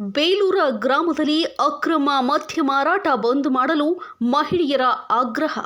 ಬೇಲೂರ ಗ್ರಾಮದಲ್ಲಿ ಅಕ್ರಮ ಮದ್ಯ ಮಾರಾಟ ಬಂದ್ ಮಾಡಲು ಮಹಿಳೆಯರ ಆಗ್ರಹ.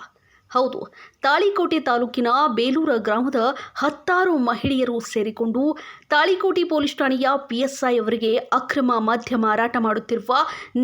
ಹೌದು, ತಾಳಿಕೋಟೆ ತಾಲೂಕಿನ ಬೇಲೂರ ಗ್ರಾಮದ ಹತ್ತಾರು ಮಹಿಳೆಯರು ಸೇರಿಕೊಂಡು ತಾಳಿಕೋಟೆ ಪೊಲೀಸ್ ಠಾಣೆಯ ಪಿಎಸ್ಐ ಅವರಿಗೆ ಅಕ್ರಮ ಮದ್ಯ ಮಾರಾಟ ಮಾಡುತ್ತಿರುವ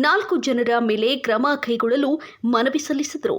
ನಾಲ್ಕು ಜನರ ಮೇಲೆ ಕ್ರಮ ಕೈಗೊಳ್ಳಲು ಮನವಿ ಸಲ್ಲಿಸಿದರು.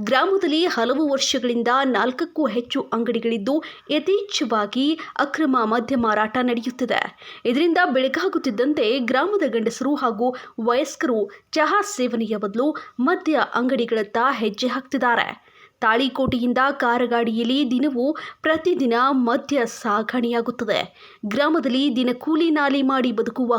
ಗ್ರಾಮದಲ್ಲಿ ಹಲವು ವರ್ಷಗಳಿಂದ ನಾಲ್ಕಕ್ಕೂ ಹೆಚ್ಚು ಅಂಗಡಿಗಳಿದ್ದು ಯಥೇಚ್ಛವಾಗಿ ಅಕ್ರಮ ಮದ್ಯ ಮಾರಾಟ ನಡೆಯುತ್ತಿದೆ. ಇದರಿಂದ ಬೆಳಗಾಗುತ್ತಿದ್ದಂತೆ ಗ್ರಾಮದ ಗಂಡಸರು ಹಾಗೂ ವಯಸ್ಕರು ಚಹಾ ಸೇವನೆಯ ಬದಲು ಮದ್ಯ ಅಂಗಡಿಗಳತ್ತ ಹೆಜ್ಜೆ ಹಾಕ್ತಿದ್ದಾರೆ. ತಾಳಿಕೋಟೆಯಿಂದ ಕಾರಗಾಡಿಯಲ್ಲಿ ದಿನವೂ ಪ್ರತಿದಿನ ಮದ್ಯ ಸಾಗಣೆಯಾಗುತ್ತದೆ. ಗ್ರಾಮದಲ್ಲಿ ದಿನಕೂಲಿ ನಾಲಿ ಮಾಡಿ ಬದುಕುವ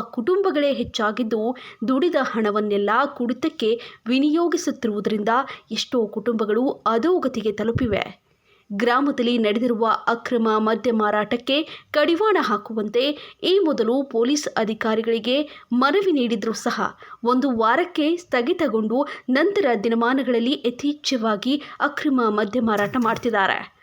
ಕುಟುಂಬಗಳೇ ಹೆಚ್ಚಾಗಿದ್ದು, ದುಡಿದ ಹಣವನ್ನೆಲ್ಲ ಕುಡಿತಕ್ಕೆ ವಿನಿಯೋಗಿಸುತ್ತಿರುವುದರಿಂದ ಎಷ್ಟೋ ಕುಟುಂಬಗಳು ಅಧೋಗತಿಗೆ ತಲುಪಿವೆ. ಗ್ರಾಮದಲ್ಲಿ ನಡೆದಿರುವ ಅಕ್ರಮ ಮದ್ಯ ಮಾರಾಟಕ್ಕೆ ಕಡಿವಾಣ ಹಾಕುವಂತೆ ಈ ಮೊದಲು ಪೊಲೀಸ್ ಅಧಿಕಾರಿಗಳಿಗೆ ಮನವಿ ನೀಡಿದರೂ ಸಹ ಒಂದು ವಾರಕ್ಕೆ ಸ್ಥಗಿತಗೊಂಡು ನಂತರ ದಿನಮಾನಗಳಲ್ಲಿ ಯಥೇಚ್ಛವಾಗಿ ಅಕ್ರಮ ಮದ್ಯ ಮಾರಾಟ ಮಾಡ್ತಿದ್ದಾರೆ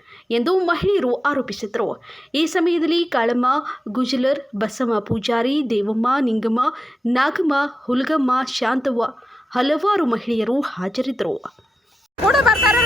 ಎಂದು ಮಹಿಳೆಯರು ಆರೋಪಿಸಿದರು. ಈ ಸಮಯದಲ್ಲಿ ಕಾಳಮ್ಮ, ಗುಜಲರ್, ಬಸಮ್ಮ ಪೂಜಾರಿ, ದೇವಮ್ಮ, ನಿಂಗಮ್ಮ, ನಾಗಮ್ಮ, ಹುಲ್ಗಮ್ಮ, ಶಾಂತವ್ವ ಹಲವಾರು ಮಹಿಳೆಯರು ಹಾಜರಿದ್ದರು.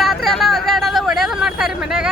ರಾತ್ರಿ ಎಲ್ಲ ಒದ್ದಾಡೋದು ಹೊಡೆಯೋದು ಮಾಡ್ತಾರೆ ಮನ್ಯಾಗ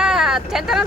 ಚಂತನ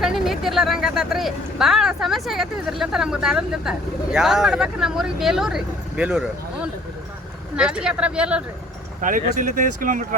ಕಣ್ಣಿ ನೀತಿರ್ಲಾರಂಗತ್ತತ್ರಿ ಭಾಳ ಸಮಸ್ಯೆ ಆಗೈತಿ ಇದ್ರಲಿಂತ ನಮ್ಗೆ ದಾರಂತ ಯಾವ- ಮಾಡ್ಬೇಕು ನಮ್ಮ ಊರಿಗೆ ಬೇಲೂರು? ರೀ ಬೇಲೂರು ಹ್ಞೂ ರೀ ಹತ್ರ ಬೇಲೂರು ರೀ ತಾಳಿಕೋಟಿಲಿಂದ ಎಷ್ಟು ಕಿಲೋಮೀಟರ್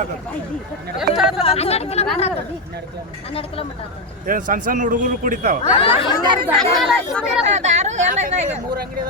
ಏನು ಸಣ್ಣ ಸಣ್ಣ ಹುಡುಗರು ಕುಡಿತಾವ.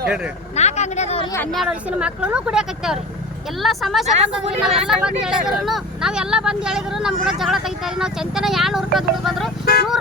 ಹೇಳ್ರಿ. ನಾಲ್ಕು ಅಂಗಡಿ ಅದಾವ್ರಿ ಹನ್ನೆರಡು ವರ್ಷದ ಮಕ್ಕಳು ಕುಡಿಯಕತ್ತೇವ್ರಿ. ಎಲ್ಲ ಸಮಸ್ಯೆ ಬಂದದ್ರಿ ನಾವೆಲ್ಲ ಬಂದು ಹೇಳಿದ್ರು ನಾವೆಲ್ಲ ಬಂದು ಹೇಳಿದ್ರು ನಮ್ಮ ಕೂಡ ಜಗಳ ತೆಗಿತಾರೆ ನಾವು ಚಂತನ ನೂರು ರೂಪಾಯಿ ದುಡ್ಡು ಬಂದ್ರು ನೂರು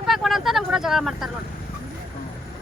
ಮಾಡ್ತಾರೆ ನೋಡಿ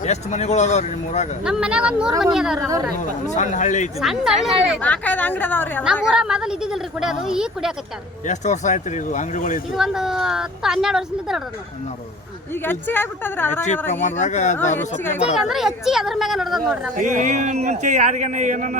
ಎಷ್ಟು ಮನೆಗಳು ಅದಾವ್ರಿ ನಿಮ್ಮ ಊರಾಗ? ನಮ್ಮ ಮನ್ಯಾಗ ಒಂದ್ ಮೂರ್ ಮನಿ ಅದಾವ್ರಿ ನಮ್ಮ ಊರಾಗ. ಸಣ್ಣ ಹಳ್ಳಿ ಐತಿ ಸಣ್ಣ ಹಳ್ಳಿ. ನಾಲ್ಕೈದು ಅಂಗಡಿ ಅದಾವ್ರಿ ಅದ ನಮ್ಮ ಊರ ಮೊದಲು ಇದ್ದಿದ್ದಿಲ್ರಿ ಕುಡಿಯೋದು ಈಗ ಕುಡಿಯಾಕತ್ತಾರ ಎಷ್ಟು ವರ್ಷ ಆಯ್ತ್ರಿ ಇದು ಅಂಗಡಿಗಳು ಇದು ಒಂದು ಹತ್ತು ಹನ್ನೆರಡು ವರ್ಷದಿಂದ ನಡೆದ ನೋಡಿ ಈಗ ಹೆಚ್ಚಿಗೆ ಆಗ್ಬಿಟ್ಟದ್ರಿ ಹೆಚ್ಚಿನ ಪ್ರಮಾಣದಾಗ ದಾರು ಸಪ್ಲೈ ಹೆಚ್ಚಿಗೆ ಅಂದ್ರೆ ಹೆಚ್ಚಿಗೆ ಅದ್ರ ಮ್ಯಾಗ ನಡೆದ ನೋಡ್ರಿ ಈ ಮುಂಚೆ ಯಾರಿಗಾನ ಏನನ್ನ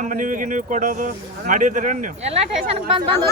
ಕೊಡೋದು ಮಾಡಿದ್ರೆ ನೀವು? ಎಲ್ಲ ಬಂದು ಬಂದು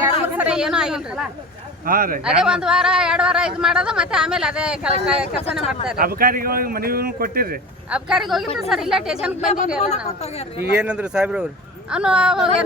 ಎರಡು ಮೂರು ಸರಿ ಏನೂ ಅದೇ ಒಂದ್ ವಾರ ಎರಡು ವಾರ ಇದು ಮಾಡೋದು ಮತ್ತೆ ಆಮೇಲೆ ಅದೇ ಕೆಲಸನೇ ಮಾಡ್ತಾರೆ ಹೋಗಿ ಮನವಿನೂ ಕೊಟ್ಟಿರಿ ಅಬಕಾರಿಗೆ ಹೋಗಿದ್ರಿ ಸರ್ ಇಲ್ಲ ಟೇಷನ್ ಬಂದಿರಿ ಏನಂದ್ರೆ ಸಾಹೇಬ್ರವ್ರು ಅವನು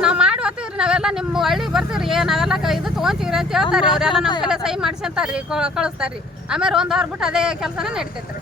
ನಾವು ಮಾಡಿ ಹೋಗ್ತೀವ್ರಿ ನಾವೆಲ್ಲ ನಿಮ್ಮ ಹಳ್ಳಿಗೆ ಬರ್ತೀವ್ರಿ ನಾವೆಲ್ಲ ಕ- ಇದು ತೊಗೊಂತೀವ್ರಿ ಅಂತ ಹೇಳ್ತಾರೆ. ಅವರೆಲ್ಲ ನಮ್ಮ ಕಡೆ ಸಹಿ ಮಾಡ್ಸಂತಾರ್ರಿ ಕಳಿಸ್ತಾರ್ರಿ ಆಮೇಲೆ ಒಂದು ವಾರ ಬಿಟ್ಟು ಅದೇ ಕೆಲಸನೇ ನಡೀತೈತ್ರಿ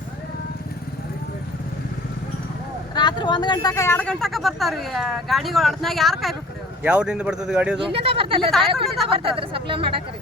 ರಾತ್ರಿ ಒಂದ್ ಗಂಟಕ ಎರಡು ಗಂಟಕ ಬರ್ತಾರ್ರಿ ಗಾಡಿಗಳು ಅಡ್ನಾಗ ಯಾರು ಕಾಯ್ಬೇಕ್ರಿ ಯಾವ್ರಿಂದ ಬರ್ತದೆ ಗಾಡಿ ಇಲ್ಲಿಂದ ಬರ್ತೈತ್ರಿ ಸಪ್ಲೈ ಮಾಡಕ್ರಿ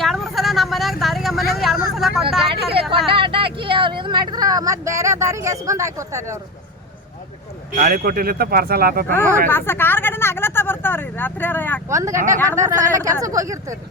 ಎರಡು ಮೂರು ಸಲ ನಮ್ಮ ಮನ್ಯಾಗ ದಾರಿಗೆ ಮನೆ ಎರಡು ಮೂರು ಸಲ ಕೊಟ್ಟ ಕೊಟ್ಟ ಅಡ್ಡ ಹಾಕಿ ಅವ್ರು ಇದು ಮಾಡಿದ್ರ ಮತ್ತೆ ಬೇರೆ ದಾರಿಗೆ ಎಸ್ ಬಂದ್ ಹಾಕೋತಾರೆ ಅವರು. ತಾಳಿಕೋಟಿಲಿಂದ ಪಾರ್ಸಲ್ ಆತತ ಕಾರ್ ಗಾಡಿನ ಅಗಲತ್ತ ಬರ್ತಾವ್ರಿ ರಾತ್ರಿ ಯಾಕೆ? ಒಂದ್ ಗಂಟೆ ಕೆಲಸಕ್ಕೆ ಹೋಗಿರ್ತೀವಿ